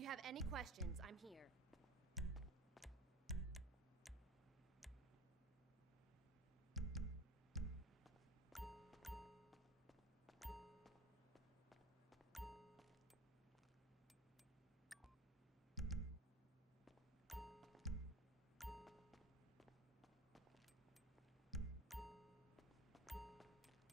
you have any questions, I'm here.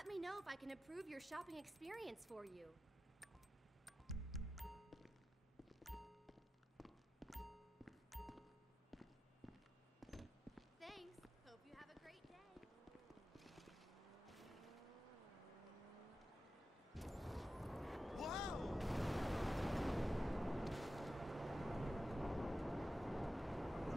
Let me know if I can improve your shopping experience for you.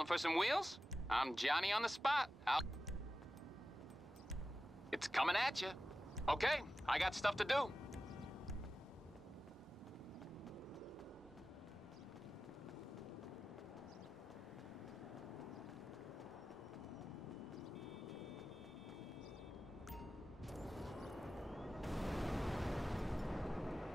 Calling for some wheels? I'm Johnny on the spot. I'll... It's coming at you. Okay, I got stuff to do.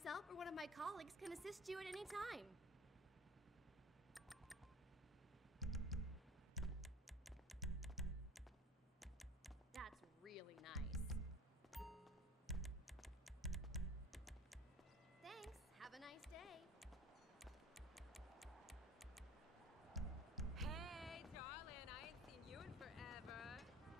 Myself or one of my colleagues can assist you at any time.